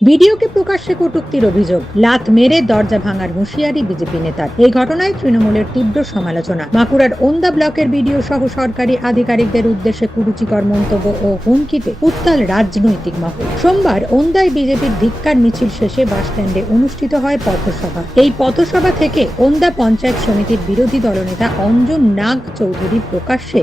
ভিডিওকে প্রকাশ্যে কটূক্তির অভিযোগ। লাত মেরে দরজা ভাঙার হুঁশিয়ারি বিজেপি নেতার। এই ঘটনায় তৃণমূলের তীব্র সমালোচনা। বাঁকুড়ার ওন্দা ব্লকের বিডিও সহ সরকারি আধিকারিকদের উদ্দেশ্যে কুরুচিকর মন্তব্য ও হুমকিতে উত্তাল রাজনৈতিক মহল। সোমবার ওন্দায় বিজেপির ধিক্কার মিছিল শেষে বাসস্ট্যান্ডে অনুষ্ঠিত হয় পথসভা। এই পথসভা থেকে ওন্দা পঞ্চায়েত সমিতির বিরোধী দলনেতা অঞ্জন নাগ চৌধুরী প্রকাশ্যে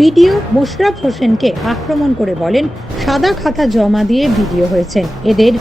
বিডিও মোশরাফ হোসেনকে আক্রমণ করে বলেন, সাদা খাতা জমা দিয়ে ভিডিও হয়েছেন। এদের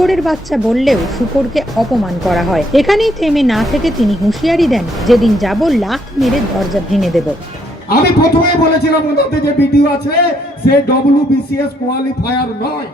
শুকরের বাচ্চা বললেও শুকরকে অপমান করা হয়। এখানেই থেমে না থেকে তিনি হুঁশিয়ারি দেন, যেদিন যাব লাথ মেরে দরজা ভেঙে দেব। আমি প্রথমেই বলেছিলাম ওনাতে যে ভিডিও আছে, সে ডব্লিউ বিসিএস কোয়ালিফায়ার নয়।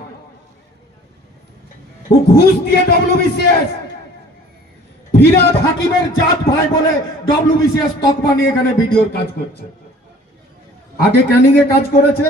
ও ঘুষ দিয়ে ডব্লিউ বিসিএস ফিরাদ হাকিমের জাত ভাই বলে ডব্লিউ বিসিএস তকমা নিয়ে এখানে ভিডিওর কাজ করছে। আগে ক্যানিং এ কাজ করেছে,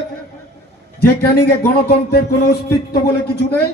যে ক্যানিং এ গণতন্ত্রের কোনো অস্তিত্ব বলে কিছু নেই।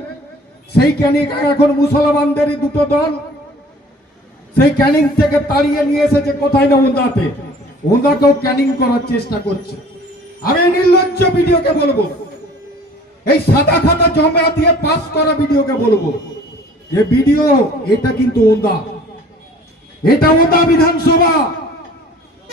সেই ক্যানিং এখন মুসলমানদেরই দুটো দল সেই ক্যানিং থেকে তাড়িয়ে নিয়ে এসেছে কোথায় না ওন্দাতে ওন্দাকেও ক্যানিং করার চেষ্টা করছে। আমি নির্লজ্জ ভিডিওকে বলব। এই সাদা খাতা জমা দিয়ে পাস করা ভিডিওকে বলব। যে ভিডিও, এটা কিন্তু ওন্দা এটা ওন্দা বিধানসভা।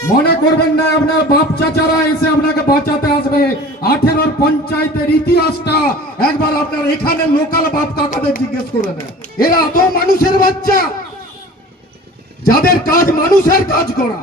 মনে করবেন না, আপনার বাপ চাচারা এসে আপনাকে বাঁচাতে আসবে। আঠেরোর পঞ্চায়েতের ইতিহাসটা একবার আপনার এখানে লোকাল বাপ কাকাদের জিজ্ঞেস করে নেন। এরা তো মানুষের বাচ্চা। যাদের কাজ মানুষের কাজ করা,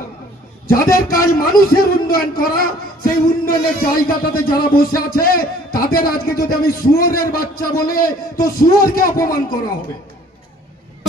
যাদের কাজ মানুষের উন্নয়ন করা, সেই উন্নয়নের জায়গাটাতে যারা বসে আছে, তাদের আজকে যদি আমি শুয়োরের বাচ্চা বলে, তো শুয়োরকে অপমান করা হবে।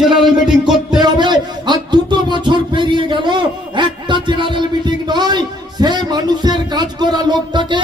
জেনারেল মিটিং করতে হবে। আর দুটো বছর পেরিয়ে গেল, একটা জেনারেল মিটিং নয়, সে মানুষের কাজ করা লোকটাকে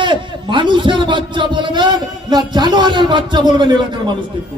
মানুষের বাচ্চা বলবেন না জানোয়ারের বাচ্চা বলবেন এলাকার মানুষ কিন্তু।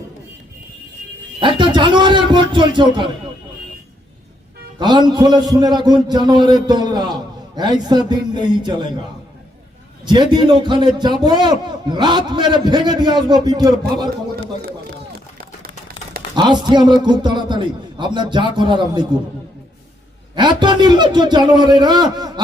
একটা জানোয়ারের ভোট চলছে ওখানে। কান খোলে শুনে রাখুন, জানোয়ারের দলরা ऐसा দিন নেই চলেগা। যেদিন ওখানে যাব, রাত মেরে ভেঙে দিয়ে আসব বিটিওর বাবার বাবা। আসছি আমরা খুব তাড়াতাড়ি আপনার যা করার আপনি করুন। এত নির্লজ্জ জানোয়ারেরা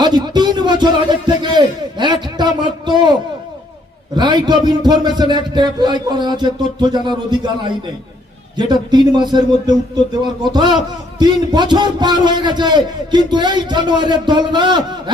আজ তিন বছর আগের থেকে একটা মাত্র রাইট অফ ইনফরমেশন একটা অ্যাপ্লাই করা আছে, তথ্য জানার অধিকার আইনে। যেটা তিন মাসের মধ্যে উত্তর দেওয়ার কথা তিন বছর পার হয়ে গেছে কিন্তু এই জানুয়ারের দলরা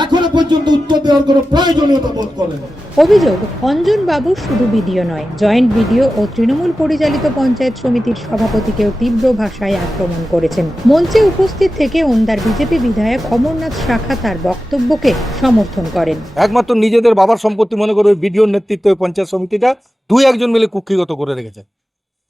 এখনও পর্যন্ত উত্তর দেওয়ার কোনো প্রয়োজনীয়তা বোধ করে অভিযোগ অঞ্জন বাবু শুধু ভিডিও নয় জয়েন্ট ভিডিও ও তৃণমূল পরিচালিত পঞ্চায়েত সমিতির সভাপতিকেও তীব্র ভাষায় আক্রমণ করেছেন। মঞ্চে উপস্থিত থেকে ওন্দার বিজেপি বিধায়ক অমরনাথ শাখা তার বক্তব্যকে সমর্থন করেন। একমাত্র নিজেদের বাবার সম্পত্তি মনে করে ভিডিওর নেতৃত্বে ওই পঞ্চায়েত সমিতিটা দুই একজন মিলে কুক্ষিগত করে রেখেছে।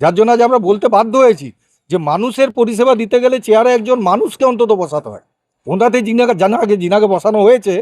যার জন্য আজ আমরা বলতে বাধ্য হয়েছি যে মানুষের পরিষেবা দিতে গেলে চেয়ারে একজন মানুষকে অন্তত বসাতে হয়। ওনাতে যিনাকে জানা আগে যিনাকে বসানো হয়েছে,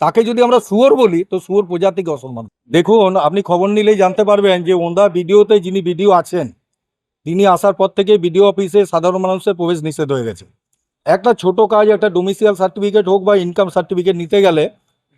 তাকে যদি আমরা শুয়োর বলি, তো শুয়োর প্রজাতিকে অসম্মান। দেখুন, আপনি খবর নিলেই জানতে পারবেন যে ওন্দা ভিডিওতে যিনি ভিডিও আছেন, তিনি আসার পর থেকে ভিডিও অফিসে সাধারণ মানুষের প্রবেশ নিষেধ হয়ে গেছে। একটা ছোট কাজ, একটা ডোমিসিয়াল সার্টিফিকেট হোক বা ইনকাম সার্টিফিকেট নিতে গেলে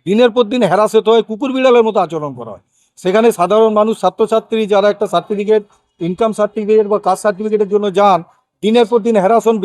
দিনের পর দিন হ্যারাসেট হয় কুকুর বিড়ালের মতো আচরণ করা হয়। সেখানে সাধারণ মানুষ, ছাত্রছাত্রী, যারা একটা সার্টিফিকেট ইনকাম সার্টিফিকেট বা কাস্ট সার্টিফিকেটের জন্য যান, দিনের পর দিন হ্যারাসন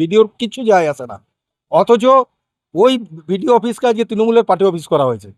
ভিডিওর কিছু যায় আসে না। অথচ ওই ভিডিও অফিসকে আজকে তৃণমূলের পার্টি অফিস করা হয়েছে।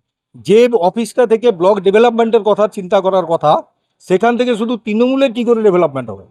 যে অফিসটা থেকে ব্লক ডেভেলপমেন্টের কথা, চিন্তা করার কথা, সেখান থেকে শুধু তৃণমূলের কী করে ডেভেলপমেন্ট হবে?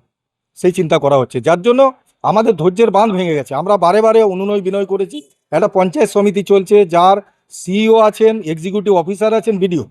সেই চিন্তা করা হচ্ছে। যার জন্য আমাদের ধৈর্যের বাঁধ ভেঙে গেছে। আমরা বারে বারে অনুনয় বিনয় করেছি। একটা পঞ্চায়েত সমিতি চলছে, যার সিইও আছেন এক্সিকিউটিভ অফিসার আছেন বিডিও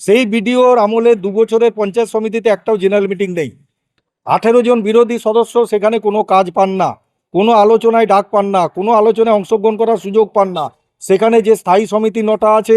সেই বিডিওর আমলে দু বছরের পঞ্চায়েত সমিতিতে একটাও জেনারেল মিটিং নেই। আঠেরো জন বিরোধী সদস্য সেখানে কোনো কাজ পান না কোনো আলোচনায় ডাক পান না কোনো আলোচনায় অংশগ্রহণ করার সুযোগ পান না। সেখানে যে স্থায়ী সমিতি নটা আছে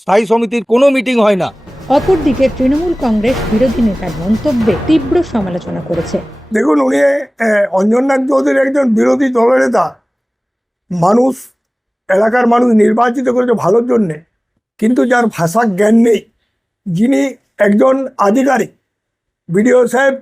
স্থায়ী সমিতির কোনো মিটিং হয় না। অপরদিকে তৃণমূল কংগ্রেস বিরোধী নেতার মন্তব্যে তীব্র সমালোচনা করেছে। দেখুন উনি অঞ্জননাথ চৌধুরী একজন বিরোধী দলনেতা। মানুষ এলাকার মানুষ নির্বাচিত করেছে ভালোর জন্যে কিন্তু যার ভাষা জ্ঞান নেই। যিনি একজন আধিকারিক, বিডিও সাহেব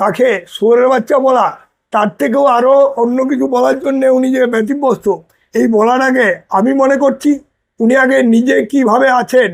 তাকে সুরের বাচ্চা বলা, তার থেকেও আরও অন্য কিছু বলার জন্য উনি যে ব্যতিব্যস্ত, এই বলার আগে আমি মনে করছি উনি আগে নিজে কীভাবে আছেন,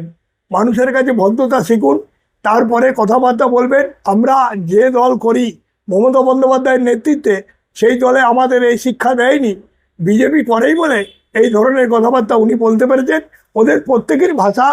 মানুষের কাছে ভদ্রতা শিখুন, তারপরে কথাবার্তা বলবেন। আমরা যে দল করি, মমতা বন্দ্যোপাধ্যায়ের নেতৃত্বে, সেই দলে আমাদের এই শিক্ষা দেয়নি। বিজেপি করেই বলে এই ধরনের কথাবার্তা উনি বলতে পেরেছেন। ওদের প্রত্যেকের ভাষা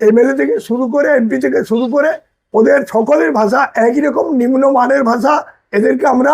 এমএলএ থেকে শুরু করে, এমপি থেকে শুরু করে, ওদের সকলের ভাষা একই রকম, নিম্নমানের ভাষা এদেরকে আমরা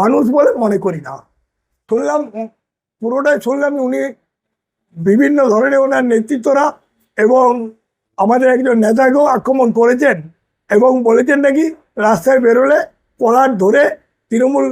মানুষ বলে মনে করি না। শুনলাম, পুরোটাই শুনলাম, উনি বিভিন্ন ধরনের ওনার নেতৃত্বরা এবং আমাদের একজন নেতাকেও আক্রমণ করেছেন এবং বলেছেন নাকি রাস্তায় বেরোলে কলার ধরে তৃণমূল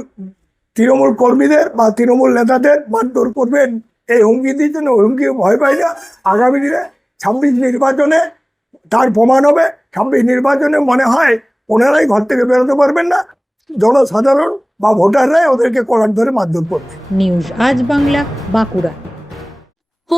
তৃণমূল কর্মীদের বা তৃণমূল নেতাদের মারধর করবেন। এই হুমকি দিয়েছেন, হুমকি ভয় পাই না। আগামী দিনে ছাব্বিশ নির্বাচনে তার প্রমাণ হবে। ছাব্বিশ নির্বাচনে মনে হয় ওনারাই ঘর থেকে বেরোতে পারবেন না। জনসাধারণ বা ভোটাররাই ওদেরকে কলার ধরে মারধর করবে। নিউজ আজ বাংলা, বাঁকুড়া।